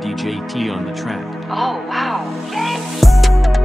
DJ T on the track. Oh, wow.